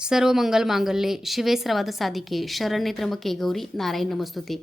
सर्व मंगल मांगल्ये शिवे सर्वाद साधिके शरण्ये त्र्यंबके गौरी नारायण नमस्तुते.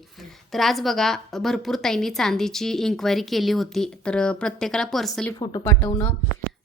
तर आज बघा भरपूर ताईंनी चांदीची इन्क्वायरी केली होती. तर प्रत्येकाला पर्सनली फोटो पाठवणं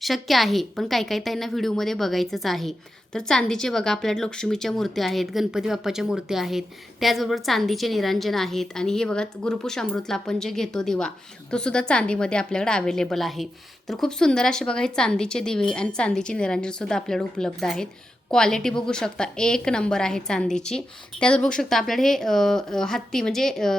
शक्य आहे पण काही काही ताईंना व्हिडिओमध्ये बघायचंच आहे. तर चांदीचे बघा आपल्याकडे लक्ष्मीच्या मूर्ती आहेत गणपती बाप्पाच्या मूर्ती आहेत त्याचबरोबर चांदीचे निरांजन आहेत आणि हे बघा गुरुपुष अमृतला आपण जे घेतो दिवा तो सुद्धा चांदीमध्ये आपल्याकडे अवेलेबल आहे. तर खूप सुंदर असे बघा हे चांदीचे दिवे आणि चांदीचे निरांजनसुद्धा आपल्याकडे उपलब्ध आहेत. क्वालिटी बघू शकता. एक नंबर आहे चांदीची. त्यावर बघू शकता आपल्याकडे हे हत्ती म्हणजे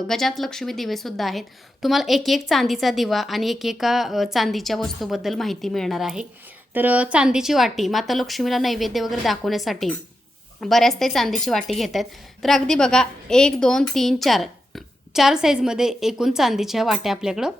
गजात लक्ष्मी दिवेसुद्धा आहेत. तुम्हाला एक एक चांदीचा दिवा आणि एक एका चांदीच्या वस्तूबद्दल माहिती मिळणार आहे. तर चांदीची वाटी माता लक्ष्मीला नैवेद्य वगैरे दाखवण्यासाठी बऱ्याच ते चांदीची वाटी घेत आहेत. तर अगदी बघा एक दोन तीन चार चार साईजमध्ये एकूण चांदीच्या वाट्या आपल्याकडं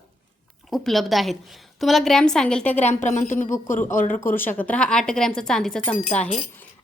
उपलब्ध आहेत. तुम्हाला ग्रॅम सांगेल त्या ग्रॅमप्रमाणे तुम्ही बुक करू ऑर्डर करू शकत तर हा आठ ग्रॅमचा चांदीचा चमचा आहे.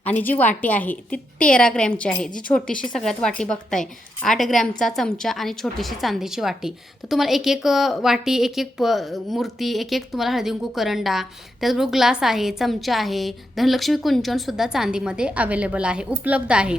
आणि जी वाटी आहे ती तेरा ग्रॅमची आहे जी छोटीशी सगळ्यात वाटी बघताय. आठ ग्रॅमचा चमचा आणि छोटीशी चांदीची वाटी. तर तुम्हाला एक एक वाटी एक एक प मूर्ती एक एक तुम्हाला हळदींकू करंडा त्याचबरोबर ग्लास आहे चमचा आहे धनलक्ष्मी कुंचनसुद्धा चांदीमध्ये अवेलेबल आहे उपलब्ध आहे.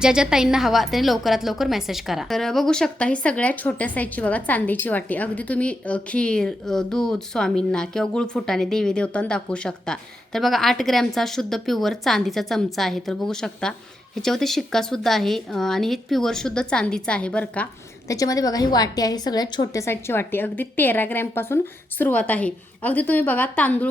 ज्या ज्या ताईंना हवा त्यांनी लवकरात लवकर मेसेज करा. तर बघू शकता ही सगळ्यात छोट्या साईजची बघा चांदीची वाटी. अगदी तुम्ही खीर दूध स्वामींना किंवा गुळफुटाने देवी देवतांना दाखवू शकता. तर बघा आठ ग्रॅमचा शुद्ध प्युअर चांदीचा चमचा आहे. तर बघू शकता ह्याच्यावरती शिक्कासुद्धा आहे आणि हे प्युअर शुद्ध चांदीचं आहे बरं का. त्याच्यामध्ये बघा ही वाटी आहे सगळ्यात छोट्या साईजची वाटी. अगदी तेरा ग्रॅमपासून सुरुवात आहे. अगदी तुम्ही बघा तांदूळ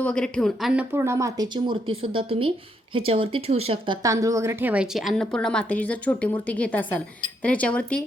वगैरे ठेवून अन्नपूर्णा मातेची मूर्तीसुद्धा तुम्ही ह्याच्यावरती ठेवू शकता. तांदूळ वगैरे ठेवायची. अन्नपूर्णा मातेची जर छोटी मूर्ती घेत असाल तर ह्याच्यावरती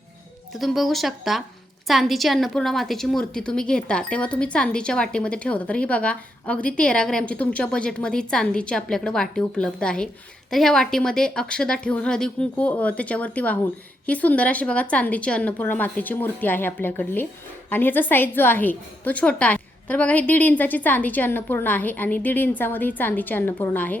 तर तुम्ही बघू शकता चांदीची अन्नपूर्णा मातेची मूर्ती तुम्ही घेता तेव्हा तुम्ही चांदीच्या वाटीमध्ये ठेवता. तर ही बघा अगदी तेरा ग्रॅमची तुमच्या बजेटमध्ये ही चांदीची आपल्याकडे वाटी उपलब्ध आहे. तर ह्या वाटीमध्ये अक्षदा ठेवून हळदी कुंकू त्याच्यावरती वाहून ही सुंदर अशी बघा चांदीची अन्नपूर्णा मातेची मूर्ती आहे आपल्याकडली. आणि ह्याचा साईज जो आहे तो छोटा आहे. तर बघा ही दीड इंचाची चांदीची अन्नपूर्णा आहे आणि दीड इंचामध्ये ही चांदीची अन्नपूर्णा आहे.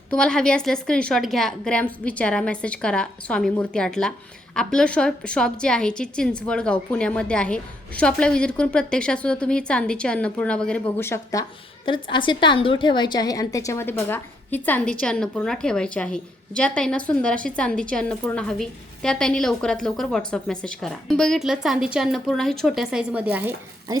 तुम्हाला हवी असल्यास स्क्रीनशॉट घ्या ग्रॅम्स विचारा मेसेज करा स्वामी मूर्ती आटला आपलं शॉप शॉप जे आहे जे चिंचवड गाव पुण्यामध्ये आहे. शॉपला व्हिजिट करून प्रत्यक्षात सुद्धा तुम्ही ही चांदीची अन्नपूर्णा वगैरे बघू शकता. तर असे तांदूळ ठेवायचे आहे आणि त्याच्यामध्ये बघा ही चांदीची अन्नपूर्णा ठेवायची आहे. ज्या ताईंना सुंदर अशी चांदीची अन्नपूर्णा हवी त्या ताईंनी लवकरात लवकर व्हॉट्सअप मेसेज करा. मी बघितलं चांदीची अन्नपूर्णा ही छोट्या साईजमध्ये आहे आणि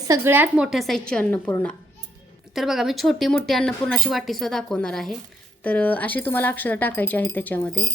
सगळ्यात मोठ्या साईजची अन्नपूर्णा. तर बघा मी छोटी मोठी अन्नपूर्णाची वाटीसुद्धा दाखवणार आहे. तर अशी तुम्हाला अक्षरं टाकायची आहे त्याच्यामध्ये.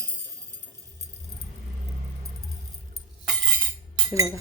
हे बघा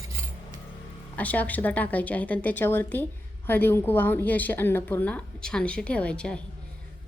अशा अक्षता टाकायच्या आहेत आणि त्याच्यावरती हळदी कुंकू वाहून ही अशी अन्नपूर्णा छानशी ठेवायची आहे.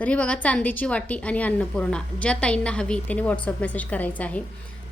तर ही बघा चांदीची वाटी आणि अन्नपूर्णा. ज्या ताईंना हवी त्यांनी व्हॉट्सअप मेसेज करायचा आहे.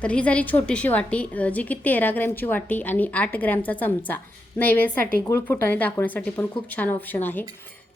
तर ही झाली छोटीशी वाटी जी की तेरा ग्रॅमची वाटी आणि आठ ग्रॅमचा चमचा. नैवेद्यासाठी गुळ फुटाने दाखवण्यासाठी पण खूप छान ऑप्शन आहे.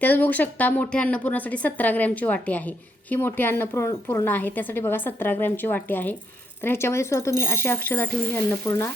त्यात बघू शकता मोठ्या अन्नपूर्णासाठी सतरा ग्रॅमची वाटी आहे. ही मोठी अन्नपूर्ण पूर्ण आहे त्यासाठी बघा सतरा ग्रॅमची वाटी आहे. तर ह्याच्यामध्ये सुद्धा तुम्ही अशी अक्षता ठेवून ही अन्नपूर्णा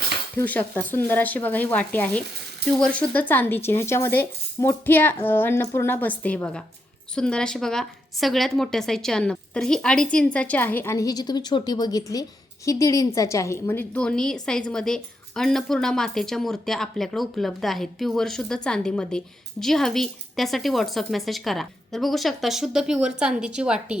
ठेवू शकता. सुंदर अशी बघा ही वाटी आहे. प्युअर शुद्ध चांदीची. ह्याच्यामध्ये मोठी अन्नपूर्णा बसते हे बघा. सुंदर अशी बघा सगळ्यात मोठ्या साईजची अन्न. तर ही अडीच इंचाची आहे आणि ही जी तुम्ही छोटी बघितली ही दीड इंचाची आहे. म्हणजे दोन्ही साईजमध्ये अन्नपूर्णा मातेच्या मूर्त्या आपल्याकडे उपलब्ध आहेत. प्युअर शुद्ध चांदीमध्ये जी हवी त्यासाठी व्हॉट्सअप मेसेज करा. तर बघू शकता शुद्ध प्युअर चांदीची वाटी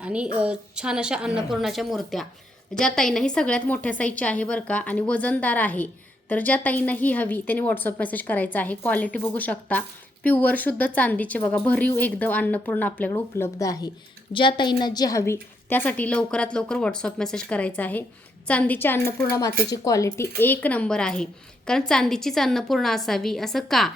आणि छान अशा अन्नपूर्णाच्या मूर्त्या. ज्या ताईंना ही सगळ्यात मोठ्या साईजची आहे बरं का आणि वजनदार आहे तर ज्या ताईंना ही हवी त्यांनी व्हॉट्सअप मेसेज करायचा आहे. क्वालिटी बघू शकता. प्युअर शुद्ध चांदीचे बघा भरीव एकदम अन्नपूर्ण आपल्याकडे उपलब्ध आहे. ज्या ताईंना जी हवी त्यासाठी लवकरात लवकर व्हॉट्सअप मेसेज करायचा आहे. चांदीच्या अन्नपूर्णा मातेची क्वालिटी एक नंबर आहे. कारण चांदीचीच अन्नपूर्णा असावी असं का?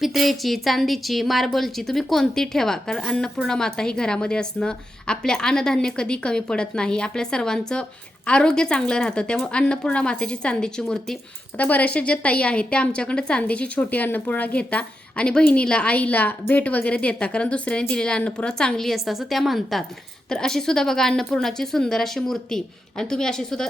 पितळेची चांदीची मार्बलची तुम्ही कोणती ठेवा. कारण अन्नपूर्णा माता ही घरामध्ये असणं आपल्या अन्नधान्य कधी कमी पडत नाही आपल्या सर्वांचं आरोग्य चांगलं राहतं. त्यामुळे अन्नपूर्णा मातेची चांदीची मूर्ती. आता बऱ्याचशा ज्या ताई आहेत त्या आमच्याकडे चांदीची छोटी अन्नपूर्णा घेता आणि बहिणीला आईला भेट वगैरे देता. कारण दुसऱ्याने दिलेल्या अन्नपूर्णा चांगली असतं असं त्या म्हणतात. तर अशी सुद्धा बघा अन्नपूर्णाची सुंदर अशी मूर्ती. आणि तुम्ही अशी सुद्धा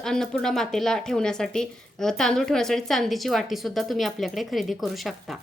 अन्नपूर्णा मातेला ठेवण्यासाठी तांदूळ ठेवण्यासाठी चांदीची वाटीसुद्धा तुम्ही आपल्याकडे खरेदी करू शकता.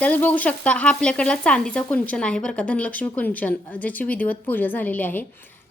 त्यात बघू शकता हा आपल्याकडला चांदीचा कुंचन आहे बरं का धनलक्ष्मी कुंचन ज्याची विधिवत पूजा झालेली आहे.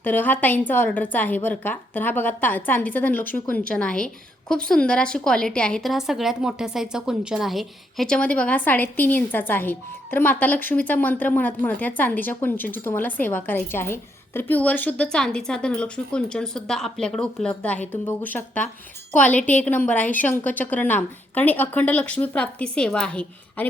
तर हा ताईंचा ऑर्डरचा आहे बरं का. तर हा बघा ता चांदीचा धनलक्ष्मी कुंचन आहे. खूप सुंदर अशी क्वालिटी आहे. तर हा सगळ्यात मोठ्या साईजचा कुंचन आहे. ह्याच्यामध्ये बघा हा साडेतीन इंचाचा आहे. तर माता लक्ष्मीचा मंत्र म्हणत म्हणत ह्या चांदीच्या कुंचनची तुम्हाला सेवा करायची आहे. तर प्युअर शुद्ध चांदीचा धनलक्ष्मी कुंचनसुद्धा आपल्याकडे उपलब्ध आहे. तुम्ही बघू शकता क्वालिटी एक नंबर आहे शंखचक्र नाम. कारण अखंड लक्ष्मी प्राप्ती सेवा आहे. आणि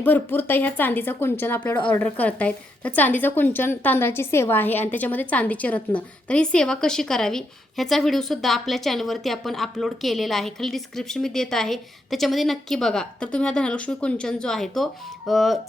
भरपूर ताई ह्या चांदीचा कुंचन आपल्याला ऑर्डर करतायत. तर चांदीचा कुंचन तांदळाची सेवा आहे आणि त्याच्यामध्ये चांदीचे रत्न. तर ही सेवा कशी करावी? ह्याचा व्हिडिओसुद्धा आपल्या चॅनलवरती आपण अपलोड केलेला आहे. खाली डिस्क्रिप्शन मी देत आहे. त्याच्यामध्ये नक्की बघा. तर तुम्ही हा धनलक्ष्मी कुंचन जो आहे तो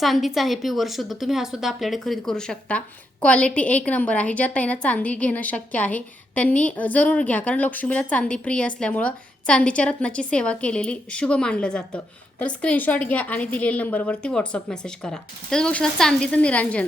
चांदीचा आहे प्युअर शुद्ध. तुम्ही हा सुद्धा आपल्याकडे खरेदी करू शकता. क्वालिटी एक नंबर आहे. ज्या ताईंना चांदी घेणं शक्य आहे त्यांनी जरूर घ्या. कारण लक्ष्मीला चांदी प्रिय असल्यामुळं चांदीच्या रत्नाची सेवा केलेली शुभ मानलं जातं. तर स्क्रीनशॉट घ्या आणि दिलेल्या नंबरवरती व्हॉट्सअप मेसेज करा. तर बघा चांदीचं निरांजन.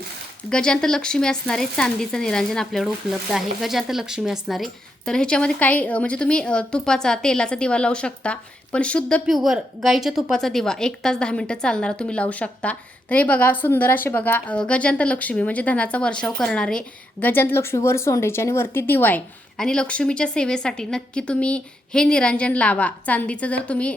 गजांत लक्ष्मी असणारे चांदीचं निरांजन आपल्याकडे उपलब्ध आहे. गजांत लक्ष्मी असणारे. तर ह्याच्यामध्ये काही म्हणजे तुम्ही तुपाचा तेलाचा दिवा लावू शकता. पण शुद्ध प्युअर गाईच्या तुपाचा दिवा एक तास दहा मिनटं चालणारा तुम्ही लावू शकता. तर हे बघा सुंदर असे बघा गजांत लक्ष्मी म्हणजे धनाचा वर्षाव करणारे गजांत लक्ष्मी वर सोंडेचे आणि वरती दिवा आहे. आणि लक्ष्मीच्या सेवेसाठी नक्की तुम्ही हे निरांजन लावा. चांदीचं जर तुम्ही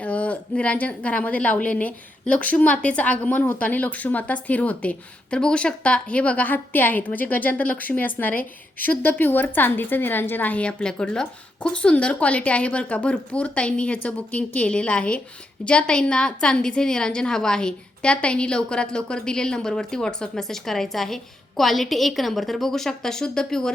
निरांजन घरामध्ये लावल्याने लक्ष्मी मातेचं आगमन होतं आणि लक्ष्मी माता स्थिर होते. तर बघू शकता हे बघा हत्ती आहेत. म्हणजे गजांत लक्ष्मी असणारे. शुद्ध प्युअर चांदीचं निरांजन आहे आपल्याकडलं. खूप सुंदर क्वालिटी आहे बरं का. भरपूर ताईंनी ह्याचं बुकिंग केलेलं आहे. ज्या ताईंना चांदीचे निरांजन हवं आहे त्या ताईंनी लवकरात लवकर दिलेल्या नंबरवरती व्हॉट्सअप मेसेज करायचा आहे. क्वालिटी एक नंबर. तर बघू शकता शुद्ध प्युअर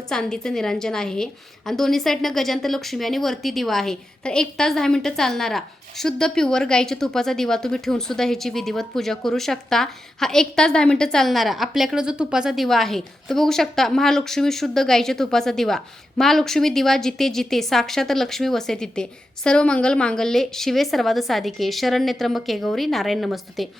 चांदीचं निरांजन आहे. आणि दोन्ही साईडनं गजांत लक्ष्मी आणि वरती दिवा आहे. तर एक तास दहा मिनटं चालणारा शुद्ध प्युअर गाईच्या तुपाचा दिवा तुम्ही ठेवून सुद्धा ह्याची विधिवत पूजा करू शकता. हा एक तास दहा मिनटं चालणारा आपल्याकडे जो तुपाचा दिवा आहे तो बघू शकता महालक्ष्मी शुद्ध गाईच्या तुपाचा दिवा. महालक्ष्मी दिवा जिथे जिथे साक्षात लक्ष्मी वसे तिथे. सर्व मंगल मांगल्ये शिवे सर्वाद साधिके. शरण्य त्र्यंबके गौरी नारायण नमस्तुते.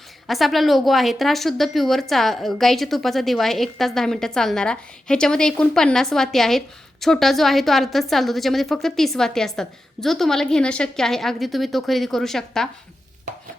असा आपला लोगो आहे. तर हा शुद्ध प्युअर चा गाईच्या तुपाचा दिवा आहे. एक तास दहा मिनटं चालणारा. ह्याच्यामध्ये एकूण पन्नास वाती आहेत. छोटा जो आहे तो अर्धच चालतो. त्याच्यामध्ये फक्त तीस वाती असतात. जो तुम्हाला घेणं शक्य आहे अगदी तुम्ही तो खरेदी करू शकता.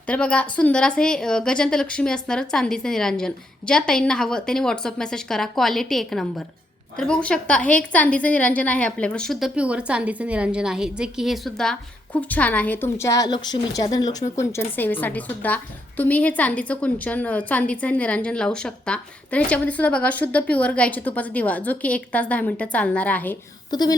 तर बघा सुंदर असं हे गजंत लक्ष्मी असणारं चांदीचं निरांजन. ज्या ताईंना हवं त्यांनी व्हॉट्सअप मेसेज करा. क्वालिटी एक नंबर तर बघू शकता हे एक चांदीचं निरांजन आहे आपल्याकडे. शुद्ध प्युअर चांदीचं निरांजन आहे. जे की हे सुद्धा खूप छान आहे. तुमच्या लक्ष्मीच्या धनलक्ष्मी कुंचन सेवेसाठी सुद्धा तुम्ही हे चांदीचं कुंचन चांदीचं निरांजन लावू शकता. तर ह्याच्यामध्ये सुद्धा बघा शुद्ध प्युअर गायच्या तुपाचा दिवा जो की एक तास दहा मिनटं चालणारा आहे. तो तुम्ही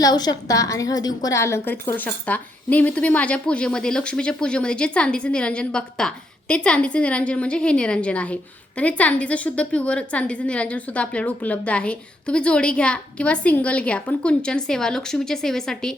लावू शकता आणि हळदी कुंकर अलंकरित करू शकता. नेहमी तुम्ही माझ्या पूजेमध्ये लक्ष्मीच्या पूजेमध्ये जे चांदीचं निरांजन बघता ते चांदीचं निरांजन म्हणजे हे निरांजन आहे. तर हे चांदीचं शुद्ध प्युअर चांदीचं निरांजन सुद्धा आपल्याकडे उपलब्ध आहे. तुम्ही जोडी घ्या किंवा सिंगल घ्या पण कुंचन सेवा लक्ष्मीच्या सेवेसाठी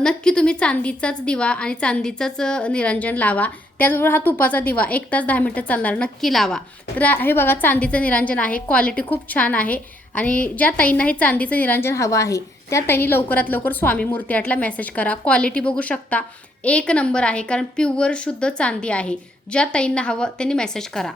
नक्की तुम्ही चांदीचाच दिवा आणि चांदीचाच निरांजन लावा. त्याचबरोबर हा तुपाचा दिवा एक तास दहा मिनटं चालणार नक्की लावा. तर हे बघा चांदीचं निरांजन आहे क्वालिटी खूप छान आहे आणि ज्या ताईंना हे चांदीचं निरांजन हवं आहे त्या ताईंनी लवकरात लवकर स्वामी मूर्तीआटला मेसेज करा. क्वालिटी बघू शकता एक नंबर आहे कारण प्युअर शुद्ध चांदी आहे. ज्या ताईंना हवं त्यांनी मेसेज करा.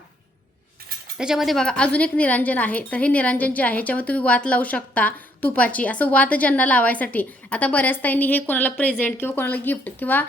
त्याच्यामध्ये बघा अजून एक निरांजन आहे. तर हे निरांजन जे आहे याच्यामध्ये तुम्ही वात लावू शकता. तुपाची असं वाद ज्यांना लावायसाठी. आता बऱ्याच ताईंनी हे कोणाला प्रेझेंट किंवा कोणाला गिफ्ट किंवा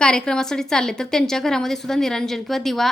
कार्यक्रमासाठी चालले तर त्यांच्या घरामध्ये सुद्धा निरांजन किंवा दिवा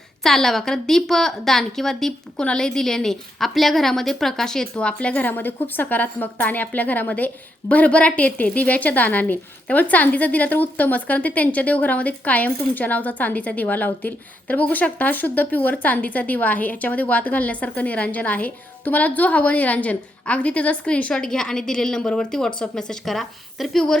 चालावा. कारण दीपदान किंवा दीप कोणालाही दिल्याने आपल्या घरामध्ये प्रकाश येतो. आपल्या घरामध्ये खूप सकारात्मकता आणि आपल्या घरामध्ये भरभराट येते दिव्याच्या दानाने. त्यामुळे चांदीचा दिला तर उत्तमच. कारण ते त्यांच्या देवघरामध्ये कायम तुमच्या नावाचा चांदीचा दिवा लावतील. तर बघू शकता हा शुद्ध प्युअर चांदीचा दिवा आहे. ह्याच्यामध्ये वाद घालण्यासारखं निरांजन आहे. तुम्हाला जो हवं निरांजन. अगदी त्याचा स्क्रीनशॉट घ्या आणि दिलेल्या नंबरवरती व्हॉट्सअप मेसेज करा. तर प्युअर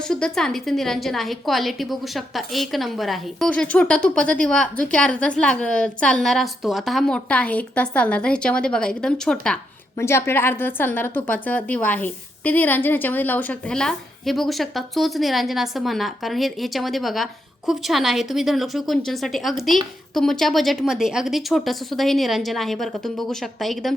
शुद्ध चांदीचं निरांजन आहे. क्वालिटी बघू शकता एक नंबर आहे. छोटा तुपाचा दिवा जो की अर्धा तास लाग चालणारा असतो. आता हा मोठा आहे एक तास चालणार. तर ह्याच्यामध्ये बघा एकदम छोटा म्हणजे आपल्याला अर्धा तास चालणारा तुपाचा दिवा आहे. ते निरांजन ह्याच्यामध्ये लावू शकता ह्याला हे बघू शकता चोच निरांजन असं म्हणा. कारण हे ह्याच्यामध्ये बघा खूप छान आहे. तुम्ही धनलक्ष्मी कुंचनसाठी अगदी तुमच्या बजेटमध्ये अगदी छोटंसं सुद्धा हे निरांजन आहे बरं का. तुम्ही बघू शकता एकदम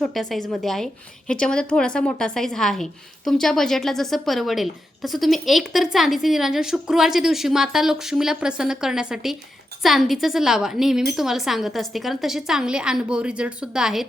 छोट्या साईजमध्ये आहे. ह्याच्यामध्ये थोडासा मोठा साईज हा आहे. तुमच्या बजेटला जसं परवडेल तसं तुम्ही एक तर चांदीचे निरांजन शुक्रवारच्या दिवशी माता लक्ष्मीला प्रसन्न करण्यासाठी चांदीचंच लावा नेहमी मी तुम्हाला सांगत असते. कारण तसे चांगले अनुभव रिझल्टसुद्धा आहेत.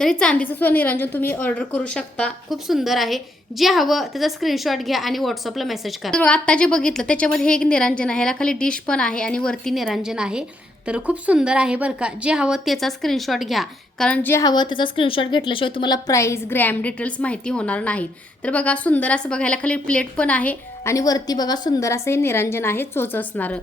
तरी चांदीचं सुद्धा तुम्ही ऑर्डर करू शकता. खूप सुंदर आहे. जे हवं त्याचा स्क्रीनशॉट घ्या आणि व्हॉट्सअपला मेसेज करा. तर आता जे बघितलं त्याच्यामध्ये हे एक निरांजन आहे. ह्याला खाली डिश पण आहे आणि वरती निरांजन आहे. तर खूप सुंदर आहे बरं का. जे हवं त्याचा स्क्रीनशॉट घ्या. कारण जे हवं त्याचा स्क्रीनशॉट घेतल्याशिवाय तुम्हाला प्राईस ग्रॅम डिटेल्स माहिती होणार नाहीत तर बघा सुंदर असं बघायला खाली प्लेट पण आहे आणि वरती बघा सुंदर असं हे निरांजन आहे चोच असणारं.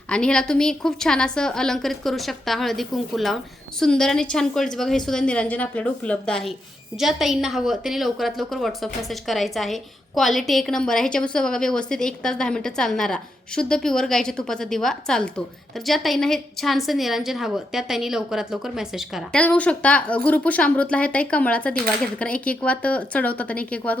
आणि ह्याला तुम्ही खूप छान असं अलंकरित करू शकता हळदी कुंकू लावून. सुंदर आणि छान क्वालिटी बघा हे सुद्धा निरांजन आपल्याकडे उपलब्ध आहे. ज्या ताईंना हवं त्यांनी लवकरात लवकर व्हॉट्सअप मेसेज करायचा आहे. क्वालिटी एक नंबर आहे. ह्याच्यापासून बघा व्यवस्थित एक तास दहा मिनटं चालणारा शुद्ध प्युअर गायच्या तुपाचा दिवा चालतो. तर ज्या ताईंना हे छानसं निरांजन हवं त्या ताईंनी लवकरात लवकर मेसेज करा. त्यात बघू शकता गुरुपुष अमृतला हे ताई कमळाचा दिवा घेतात. कारण एक एक वात चढवतात आणि एक एक वात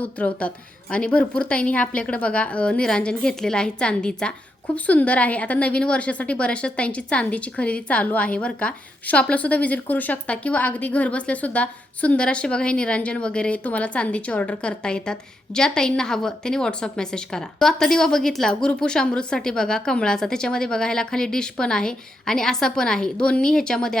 उतरवतात. आणि भरपूर ताईंनी हे आपल्याकडे बघा निरांजन घेतलेला आहे चांदीचा. खूप सुंदर आहे. आता नवीन वर्षासाठी बऱ्याचशा त्यांची चांदीची खरेदी चालू आहे बरं का. शॉपला सुद्धा व्हिजिट करू शकता किंवा अगदी घर बसल्या सुद्धा सुंदर असे बघा हे निरांजन वगैरे तुम्हाला चांदीची ऑर्डर करता येतात. ज्या ताईंना हवं त्यांनी व्हॉट्सअप मेसेज करा. तो आत्ता दिवा बघितला. गुरुपुष अमृतसाठी बघा कमळाचा. त्याच्यामध्ये बघा ह्याला खाली डिश पण आहे आणि असा पण आहे. दोन्ही ह्याच्यामध्ये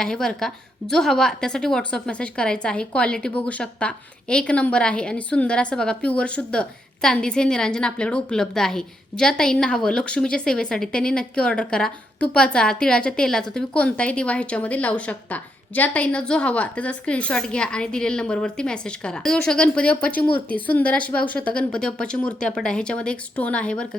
आहे बरं का. जो हवा त्यासाठी व्हॉट्सअप मेसेज करायचा आहे. क्वालिटी बघू शकता. एक नंबर आहे आणि सुंदर असं बघा प्युअर शुद्ध चांदीचे निरांजन आपल्याकडे उपलब्ध आहे. ज्या ताईंना हवं लक्ष्मीच्या सेवेसाठी त्यांनी नक्की ऑर्डर करा. तुपाचा तिळाच्या तेलाचा तुम्ही कोणताही दिवा ह्याच्यामध्ये लावू शकता. ज्या ताईंना जो हवा त्याचा स्क्रीनशॉट घ्या आणि दिलेल्या नंबरवरती मेसेज करा. जोश गणपती बाप्पाची मूर्ती सुंदर अशी पाहू शकता गणपती बाप्पाची मूर्ती आपण आहे. ह्याच्यामध्ये एक स्टोन आहे बरं का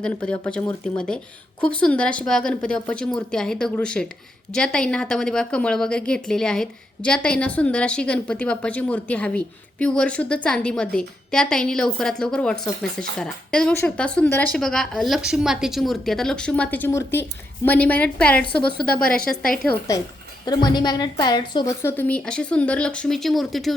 गणपती बाप्पाच्या मूर्तीमध्ये. खूप सुंदर अशी बघा गणपती बाप्पाची मूर्ती आहे दगडूशेठ ज्या ताईंना हातामध्ये बघा कमळ वगैरे घेतलेले आहेत ज्या ताईंना सुंदर अशी गणपती बाप्पाची मूर्ती हवी प्युअर शुद्ध चांदीमध्ये त्या ताईंनी लवकरात लवकर व्हॉट्सअप मेसेज करा. त्यात बघू शकता सुंदर अशी बघा लक्ष्मी मातेची मूर्ती. आता लक्ष्मी मातेची मूर्ती मनी मॅग्नेट पॅरेट सोबत सुद्धा बऱ्याचशाच ताई ठेवतायत. तर मनी मॅग्नेट पॅरेट सोबत तुम्ही अशी सुंदर लक्ष्मीची मूर्ती ठेवू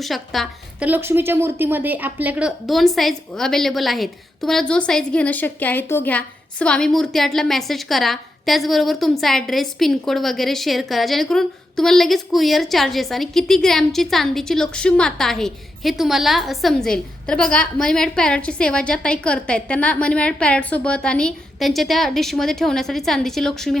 शकता. तर लक्ष्मीच्या मूर्तीमध्ये आपल्याकडं दोन साईज अवेलेबल आहेत. तुम्हाला जो साईज घेणं शक्य आहे तो घ्या. स्वामी मूर्ती आर्टला मेसेज करा. त्याचबरोबर तुमचा ॲड्रेस पिनकोड वगैरे शेअर करा. जेणेकरून तुम्हाला लगेच कुरिअर चार्जेस आणि किती ग्रॅमची चांदीची लक्ष्मी माता आहे हे तुम्हाला समजेल. तर बघा मनीमॅड पॅरटची सेवा ज्या ताई करतायत त्यांना मनीमॅड पॅरटसोबत आणि त्यांच्या त्या डिशमध्ये ठेवण्यासाठी चांदीची लक्ष्मी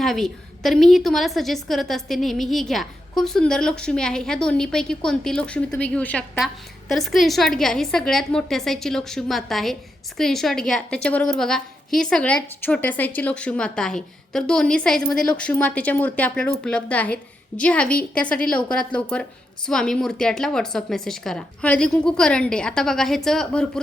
हवी. तर मीही तुम्हाला सजेस्ट करत असते नेहमी ही घ्या. खूप सुंदर लक्ष्मी आहे. ह्या दोन्हीपैकी कोणती लक्ष्मी तुम्ही घेऊ शकता? तर स्क्रीनशॉट घ्या. ही सगळ्यात मोठ्या साईजची लक्ष्मी माता आहे. स्क्रीनशॉट घ्या. त्याच्याबरोबर बघा ही सगळ्यात छोट्या साईजची लक्ष्मी माता आहे. तर दोन्ही साईजमध्ये लक्ष्मी मातेच्या मूर्त्या आपल्याला उपलब्ध आहेत. जी हवी त्यासाठी लवकरात लवकर स्वामी मूर्ती आटला व्हॉट्सअप मेसेज करा. हळदी कुंकू करंडे. आता बघा ह्याचं भरपूर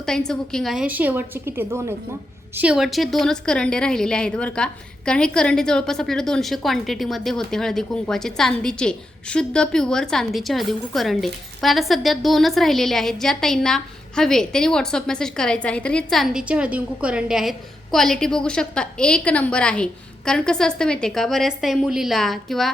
ताईंचं बुकिंग आहे. शेवटचे किती? दोन आहेत ना? शेवटचे दोनच करंडे राहिलेले आहेत बरं का. कारण हे करंडे जवळपास आपल्याला दोनशे क्वांटिटीमध्ये होते हळदी कुंकवाचे चांदीचे शुद्ध प्युअर चांदीचे हळदी कुंकू करंडे. पण आता सध्या दोनच राहिलेले आहेत. ज्या ताईंना हवे त्यांनी व्हॉट्सअप मेसेज करायचा आहे. तर हे चांदीचे हळदी कुंकू करंडे आहेत. क्वालिटी बघू शकता. एक नंबर आहे. कारण कसं असतं माहिती आहे का बऱ्याच ताई मुलीला किंवा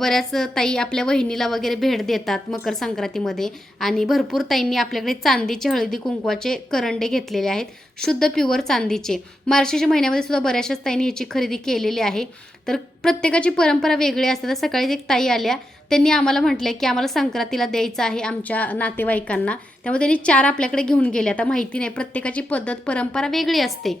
बऱ्याच ताई आपल्या वहिनीला वगैरे भेट देतात मकर संक्रांतीमध्ये. आणि भरपूर ताईंनी आपल्याकडे चांदीचे हळदी कुंकवाचे करंडे घेतलेले आहेत. शुद्ध प्युअर चांदीचे. मार्गशीर्ष महिन्यामध्ये सुद्धा बऱ्याचशाच ताईंनी ह्याची खरेदी केलेली आहे. तर प्रत्येकाची परंपरा वेगळी असते. तर सकाळी एक ताई आल्या. त्यांनी आम्हाला म्हटलं की आम्हाला संक्रांतीला द्यायचं आहे आमच्या नातेवाईकांना. त्यामुळे त्यांनी चार आपल्याकडे घेऊन गेले आता माहिती नाही. प्रत्येकाची पद्धत परंपरा वेगळी असते.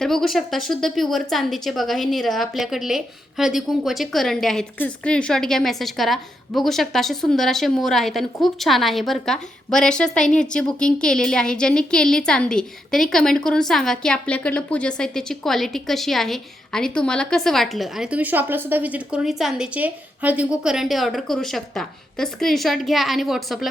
तर बघू शकता शुद्ध प्युअर चांदीचे बघा हे निर आपल्याकडले हळदी कुंकवाचे करंडे आहेत. स्क्रीनशॉट घ्या मेसेज करा. बघू शकता असे सुंदर असे मोर आहेत आणि खूप छान आहे बरं का. बऱ्याचशाच ताईंनी ह्याची बुकिंग केलेली आहे. ज्यांनी केली चांदी त्यांनी कमेंट करून सांगा की आपल्याकडलं पूजा साहित्याची क्वालिटी कशी आहे आणि तुम्हाला कसं वाटलं? आणि तुम्ही शॉपला सुद्धा व्हिजिट करून ही चांदीचे हळदिंकू करंडे ऑर्डर करू शकता. तर स्क्रीनशॉट घ्या आणि व्हॉट्सअपला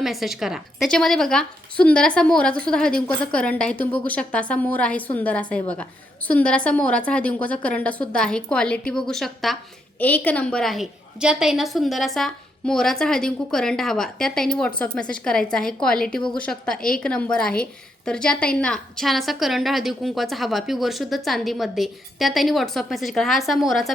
मेसेज करा. त्याच्यामध्ये बघा सुंदर असा मोराचा सुद्धा हळदिंकूचा करंड आहे. तुम्ही बघू शकता असा मोर आहे सुंदर असा आहे बघा. सुंदर असा मोराचा हळदी करंडा सुद्धा आहे. क्वालिटी बघू शकता. एक नंबर आहे. ज्या ताईंना सुंदर असा मोराचा हळदिंकू करंट हवा त्या ताईंनी व्हॉट्सअप मेसेज करायचा आहे. क्वालिटी बघू शकता. एक नंबर आहे. तर ज्या ताईंना छान असा करंड हळदी कुंकवाचा हवा प्युअर शुद्ध चांदीमध्ये त्या ताईंनी व्हॉट्सअप मेसेज करा. हा असा मोराचा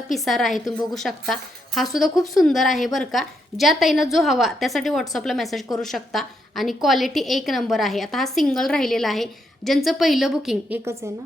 पिसार आहे तुम्ही बघू शकता. हा सुद्धा खूप सुंदर आहे बरं का. ज्या ताईंना जो हवा त्यासाठी व्हॉट्सअपला मेसेज करू शकता. आणि क्वालिटी एक नंबर आहे. आता हा सिंगल राहिलेला आहे. ज्यांचं पहिलं बुकिंग एकच आहे ना?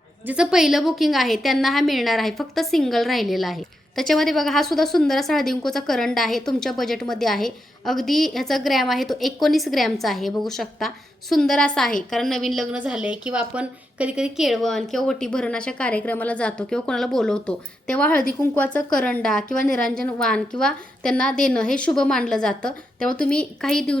ज्याचं पहिलं बुकिंग आहे त्यांना हा मिळणार आहे. फक्त सिंगल राहिलेला आहे. त्याच्यामध्ये बघा हा सुद्धा सुंदर असा हळदिंकोचा करंड आहे. तुमच्या बजेटमध्ये आहे. अगदी ह्याचा ग्रॅम आहे तो एकोणीस ग्रॅमचा आहे. बघू शकता. सुंदर असा आहे. कारण नवीन लग्न झालंय किंवा आपण कधी कधी केळवण किंवा वटी भरण अशा कार्यक्रमाला जातो किंवा कोणाला बोलवतो तेव्हा हळदी कुंकवाचं करंडा किंवा निरांजन वाण किंवा त्यांना देणं हे शुभ मानलं जातं. तेव्हा तुम्ही काही देऊ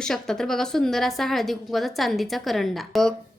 शकता. तर बघा सुंदर असा हळदी कुंकवाचा चांदीचा करंडा.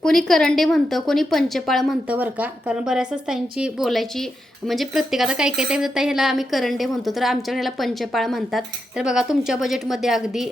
कोणी करंडे म्हणतं कोणी पंचपाळ म्हणतं बरं का? कारण बऱ्याचशाच ताईंची बोलायची म्हणजे प्रत्येकाला काही काही ताई म्हणतात, ह्याला आम्ही करंडे म्हणतो तर आमच्याकडे ह्याला पंचपाळ म्हणतात. तर बघा तुमच्या बजेटमध्ये अगदी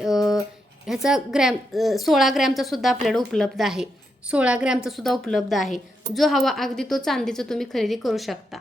ह्याचा ग्रॅम सोळा ग्रॅमचा सुद्धा आपल्याकडे उपलब्ध आहे. सोळा ग्रॅमचा सुद्धा उपलब्ध आहे. जो हवा अगदी तो चांदीचं तुम्ही खरेदी करू शकता.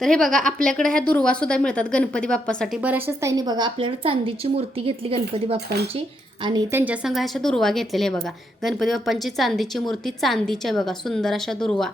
तर हे बघा आपल्याकडे ह्या दुर्वासुद्धा मिळतात गणपती बाप्पासाठी. बऱ्याचशाच ताईंनी बघा आपल्याकडे चांदीची मूर्ती घेतली गणपती बाप्पांची. आणि त्यांच्या संघ अशा दुर्वा घेतलेल्या आहे बघा. गणपती बाप्पांची चांदीची मूर्ती चांदीच्या आहे बघा. सुंदर अशा दुर्वा.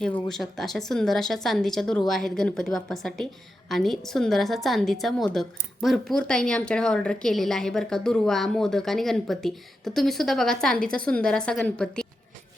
हे बघू शकता. अशा सुंदर अशा चांदीच्या दुर्वा आहेत गणपती बाप्पासाठी. आणि सुंदर असा चांदीचा मोदक. भरपूर ताईंनी आमच्याकडे ऑर्डर केलेला आहे बरं का. दुर्वा मोदक आणि गणपती. तर तुम्ही सुद्धा बघा चांदीचा सुंदर असा गणपती.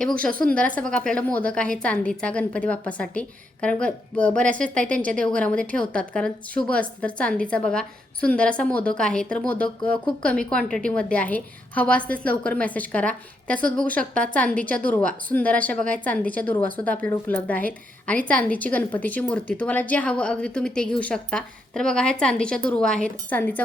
हे बघू शकता सुंदर असा बघा आपल्याला मोदक आहे चांदीचा गणपती बाप्पासाठी. कारण ग ब- बऱ्याचशा ताई त्यांच्या देवघरामध्ये ठेवतात. कारण शुभ असतं. तर चांदीचा बघा सुंदर असा मोदक आहे. तर मोदक खूप कमी क्वांटिटीमध्ये आहे. हवा असल्यास लवकर मेसेज करा. त्यासोबत बघू शकता चांदीच्या दुर्वा. सुंदर अशा बघा चांदीच्या दुर्वासुद्धा आपल्याला उपलब्ध आहेत. आणि चांदीची गणपतीची मूर्ती. तुम्हाला जे हवं अगदी तुम्ही ते घेऊ शकता. तर बघा ह्या चांदीच्या दुर्वा आहेत. चांदीचा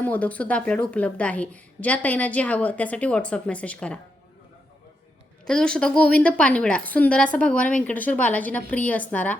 मोदकसुद्धा आपल्याला आपल्याकडे उपलब्ध आहे. ज्या ताईंना जे हवं त्यासाठी व्हॉट्सअप मेसेज करा. तर जो गोविंद पानविडा. सुंदर असा भगवान व्यंकटेश्वर बालाजींना प्रिय असणारा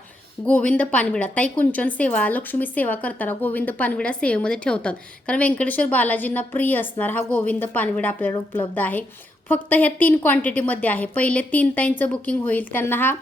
गोविंद पानविडा. ताई कुंचन सेवा लक्ष्मी सेवा करताना गोविंद पानविडा सेवेमध्ये ठेवतात. कारण व्यंकटेश्वर बालाजींना प्रिय असणार हा गोविंद पानविडा आपल्याला उपलब्ध आहे. फक्त ह्या तीन क्वांटिटीमध्ये आहे. पहिले तीन ताईंचं बुकिंग होईल. त्यांना हा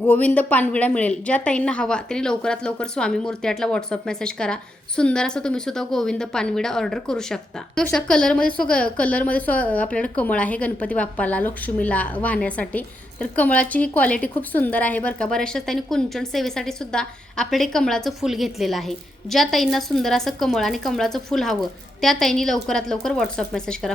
गोविंद पानविडा मिळेल. ज्या ताईंना हवा त्यांनी लवकरात लवकर स्वामी मूर्ती आटला व्हॉट्सअप मेसेज करा. सुंदर असं तुम्ही सुद्धा गोविंद पानविडा ऑर्डर करू शकता. कलरमध्ये सो कलरमध्ये सो आपल्याकडे कमळ आहे गणपती बाप्पाला लक्ष्मीला वाहण्यासाठी. तर कमळाची ही क्वालिटी खूप सुंदर आहे बरं का. बऱ्याचशा त्यांनी कुंचन सेवेसाठी सुद्धा आपल्याकडे कमळाचं फुल घेतलेलं आहे. ज्या ताईंना सुंदर असं कमळ आणि कमळाचं फुल हवं त्या ताईंनी लवकरात लवकर व्हॉट्सअप मेसेज करा.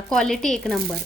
क्वालिटी एक नंबर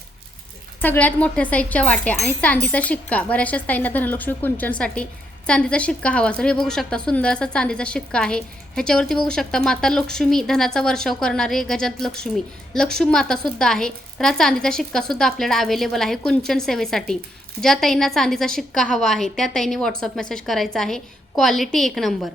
सगळ्यात मोठ्या साईजच्या वाट्या आणि चांदीचा शिक्का. बऱ्याचशाच ताईंना धनलक्ष्मी कुंचनसाठी चांदीचा शिक्का हवा तर हे बघू शकता सुंदर असा चांदीचा शिक्का आहे. ह्याच्यावरती बघू शकता माता लक्ष्मी धनाचा वर्षाव करणारे गजांत लक्ष्मी. लक्ष्मी माता सुद्धा आहे. तर हा चांदीचा शिक्का सुद्धा आपल्याला अवेलेबल आहे कुंचन सेवेसाठी. ज्या ताईंना चांदीचा शिक्का हवा आहे त्या ताईंनी व्हॉट्सअप मेसेज करायचा आहे. क्वालिटी एक नंबर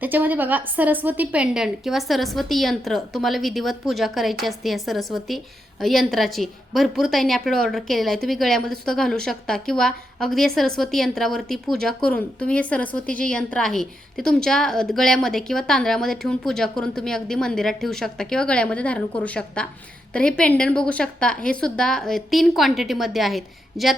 त्याच्यामध्ये बघा सरस्वती पेंडंट किंवा सरस्वती यंत्र. तुम्हाला विधिवत पूजा करायची असते ह्या सरस्वती. यंत्राची. भरपूर ताईंनी आपल्याला ऑर्डर केलेला आहे. तुम्ही गळ्यामध्ये सुद्धा घालू शकता किंवा अगदी या सरस्वती यंत्रावरती पूजा करून तुम्ही हे सरस्वती जे यंत्र आहे ते तुमच्या गळ्यामध्ये किंवा तांदळामध्ये ठेवून पूजा करून तुम्ही अगदी मंदिरात ठेवू शकता किंवा गळ्यामध्ये धारण करू शकता. तर हे पेंडंट बघू शकता. हे सुद्धा तीन क्वांटिटीमध्ये आहेत. ज्या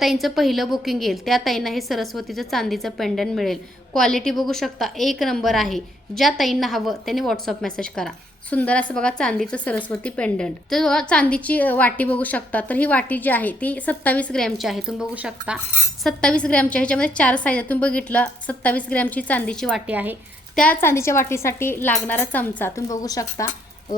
ताईंचं पहिलं बुकिंग येईल त्या ताईंना हे सरस्वतीचं चांदीचं पेंडंट मिळेल. क्वालिटी बघू शकता. एक नंबर आहे. ज्या ताईंना हवं त्यांनी व्हॉट्सअप मेसेज करा. सुंदर असं बघा चांदीचं सरस्वती पेंडंट तर बघा चांदीची वाटी बघू शकता. तर ही वाटी जी आहे ती सत्तावीस ग्रॅमची आहे. तुम्ही बघू शकता. सत्तावीस ग्रॅमची ह्याच्यामध्ये चार साईज तुम्ही बघितलं. सत्तावीस ग्रॅमची चांदीची वाटी आहे. त्या चांदीच्या वाटीसाठी लागणारा चमचा तुम्ही बघू शकता.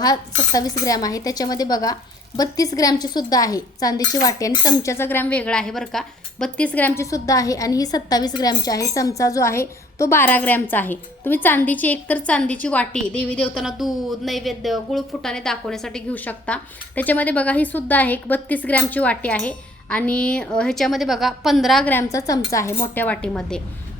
हा सत्तावीस ग्रॅम आहे. त्याच्यामध्ये बघा बत्तीस ग्रॅमची सुद्धा आहे चांदीची वाटी. आणि चमच्याचा ग्रॅम वेगळा आहे बरं का. बत्तीस ग्रॅमची सुद्धा आहे. आणि ही सत्तावीस ग्रॅमची आहे. चमचा जो आहे तो बारा ग्रॅमचा आहे. तुम्ही चांदीची एकतर चांदीची वाटी देवी देवतांना दूध नैवेद्य गुळ फुटाने दाखवण्यासाठी घेऊ शकता. त्याच्यामध्ये बघा ही सुद्धा आहे एक बत्तीस ग्रॅमची वाटी आहे. आणि ह्याच्यामध्ये बघा पंधरा ग्रॅमचा चमचा आहे मोठ्या वाटीमध्ये.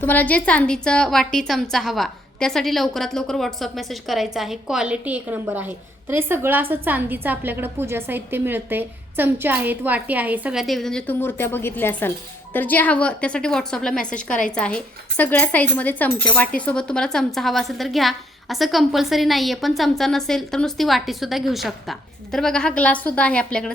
तुम्हाला जे चांदीचा वाटी चमचा हवा त्यासाठी लवकरात लवकर व्हॉट्सअप मेसेज करायचा आहे. क्वालिटी एक नंबर आहे. तर हे सगळं असं चांदीचं आपल्याकडं पूजा साहित्य मिळतंय. चमचे आहेत वाटी आहे सगळ्या देवीच्या तू मूर्त्या बघितल्या असाल तर जे हवं त्यासाठी व्हॉट्सअपला मेसेज करायचा आहे. सगळ्या साईजमध्ये चमचे वाटीसोबत तुम्हाला चमचा हवा असेल तर घ्या. असं कंपल्सरी नाही आहे पण चमचा नसेल तर नुसती वाटीसुद्धा घेऊ शकता. तर बघा हा ग्लाससुद्धा आहे आपल्याकडे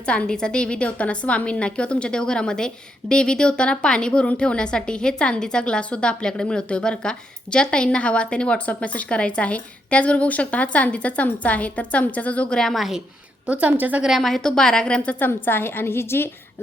चांदीचा देवी देवताना स्वामींना किंवा तुमच्या देवघरामध्ये देवी देवताना पाणी भरून ठेवण्यासाठी हे चांदीचा ग्लाससुद्धा आपल्याकडे आहे बरं का. ज्या ताईंना हवा त्यांनी व्हॉट्सअप मेसेज करायचा आहे. त्याचबरोबर बघू शकता हा चांदीचा चमचा आहे. तर चमच्याचा जो ग्रॅम आहे तो चमच्याचा ग्रॅम आहे तो बारा ग्रॅमचा चमचा आहे आणि ही जी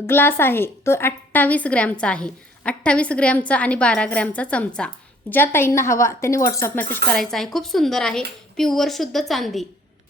ग्लास आहे तो अठ्ठावीस ग्रॅमचा आहे. अठ्ठावीस ग्रॅमचा आणि बारा ग्रॅमचा चमचा. ज्या ताईंना हवा त्यांनी व्हॉट्सअप मेसेज करायचा आहे. खूप सुंदर आहे. प्युअर शुद्ध चांदी.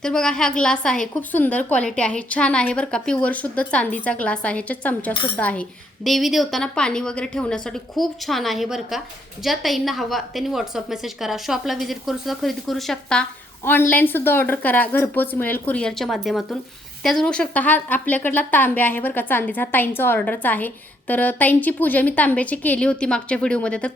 तर बघा हा ग्लास आहे. खूप सुंदर क्वालिटी आहे. छान आहे बरं का. प्युअर शुद्ध चांदीचा ग्लास आहे. याच्यात चमचासुद्धा आहे. देवी देवतांना पाणी वगैरे ठेवण्यासाठी खूप छान आहे बरं का. ज्या ताईंना हवा त्यांनी व्हॉट्सअप मेसेज करा. शॉपला व्हिजिट करून सुद्धा खरेदी करू शकता. ऑनलाईनसुद्धा ऑर्डर करा. घरपोच मिळेल कुरिअरच्या माध्यमातून. त्याच बघू शकता हा आपल्याकडला तांब्या आहे बरं का. चांदीचा हा ताईंचा ऑर्डरचा आहे. तर ताईंची पूजा मी तांब्याची केली होती मागच्या व्हिडिओमध्ये तर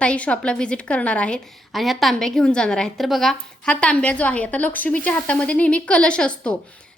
ताई शॉपला व्हिजिट करणार आहेत आणि ह्या तांब्या घेऊन जाणार आहेत. तर बघा हा तांब्या जो आहे आता लक्ष्मीच्या हातामध्ये नेहमी कलश असतो.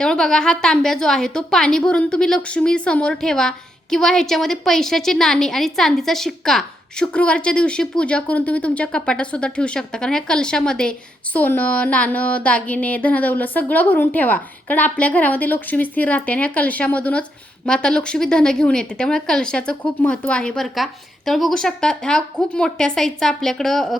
त्यामुळे बघा हा तांब्या जो आहे तो पाणी भरून तुम्ही लक्ष्मी समोर ठेवा किंवा ह्याच्यामध्ये पैशाचे नाणे आणि चांदीचा शिक्का शुक्रवारच्या दिवशी पूजा करून तुम्ही तुमच्या कपाटात सुद्धा ठेवू शकता. कारण ह्या कलशामध्ये सोनं नाणं दागिने धनदौलं सगळं भरून ठेवा. कारण आपल्या घरामध्ये लक्ष्मी स्थिर राहते आणि ह्या कलशामधूनच माता लक्ष्मी धन घेऊन येते. त्यामुळे कलशाचं खूप महत्त्व आहे बरं का. त्यामुळे बघू शकता हा खूप मोठ्या साईजचा आपल्याकडं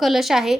कलश आहे.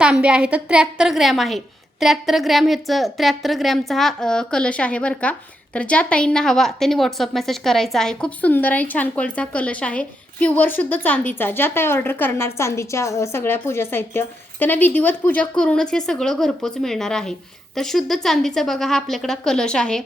तांबे आहे. तर त्र्याहत्तर ग्रॅम आहे. त्र्याहत्तर ग्रॅम ह्याचं त्र्याहत्तर ग्रॅमचा हा कलश आहे बरं का. तर ज्या ताईंना हवा त्यांनी व्हॉट्सअप मेसेज करायचा आहे. खूप सुंदर आणि छान क्वालिटीचा कलश आहे. प्युअर शुद्ध चांदीचा ज्या ताई ऑर्डर करणार चांदीच्या सगळ्या पूजा साहित्य त्यांना विधिवत पूजा करूनच हे सगळं घरपोच मिळणार आहे. तर शुद्ध चांदीचा बघा हा आपल्याकडं कलश आहे.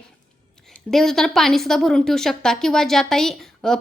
देवदूतांना पाणीसुद्धा भरून ठेवू शकता किंवा ज्या ताई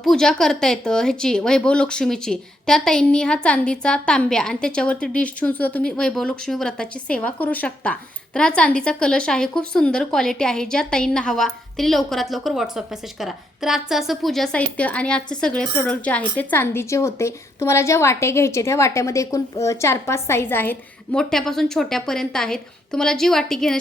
पूजा करतायत ह्याची वैभव लक्ष्मीची त्या ताईंनी हा चांदीचा तांब्या आणि त्याच्यावरती डिश ठेवून सुद्धा तुम्ही वैभव लक्ष्मी व्रताची सेवा करू शकता. तर हा चांदीचा कलश आहे खूप सुंदर क्वालिटी आहे. ज्या ताईंना हवा तरी लवकरात लवकर व्हॉट्सअप मेसेज करा. तर आजचं असं पूजा साहित्य आणि आजचे सगळे प्रोडक्ट जे आहे ते चांदीचे होते. तुम्हाला ज्या वाट्या घ्यायच्या त्या वाट्यामध्ये एकूण चार पाच साईज आहेत. मोठ्यापासून छोट्यापर्यंत आहेत. तुम्हाला जी वाटी घेणं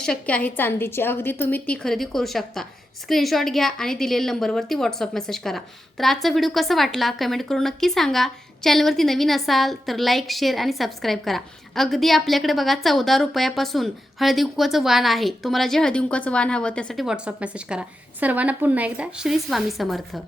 शक्य आहे चांदीची अगदी तुम्ही ती खरेदी करू शकता. स्क्रीनशॉट घ्या आणि दिलेल्या नंबरवरती व्हॉट्सअप मेसेज करा. तर आजचा व्हिडिओ कसा वाटला कमेंट करून नक्की सांगा. चॅनलवरती नवीन असाल तर लाईक शेअर आणि सबस्क्राईब करा. अगदी आपल्याकडे बघा चौदा रुपयापासून हळदी कुंकवाचं वाण आहे. तुम्हाला जे हळदी कुंकवाचं वाण हवं त्यासाठी व्हॉट्सअप मेसेज करा. सर्वांना पुन्हा एकदा श्री स्वामी समर्थ.